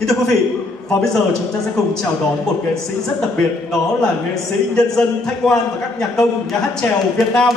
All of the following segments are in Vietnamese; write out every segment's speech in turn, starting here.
Kính thưa quý vị, và bây giờ chúng ta sẽ cùng chào đón một nghệ sĩ rất đặc biệt, đó là nghệ sĩ nhân dân Thanh Ngoan và các nhạc công nhà hát trèo Việt Nam.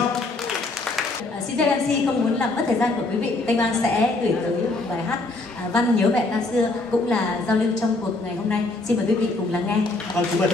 À, xin phép MC không muốn làm mất thời gian của quý vị, Thanh Ngoan sẽ gửi tới một bài hát à, văn nhớ mẹ ca xưa cũng là giao lưu trong cuộc ngày hôm nay. Xin mời quý vị cùng lắng nghe. Vâng, chúng mời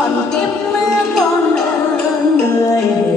chọn kiếp mê con người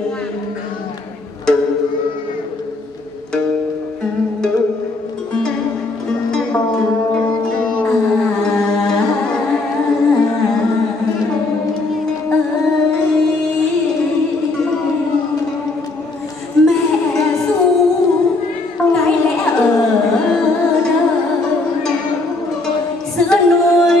sữa nuôi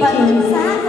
phần xác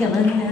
Vâng, Thanh Nga xin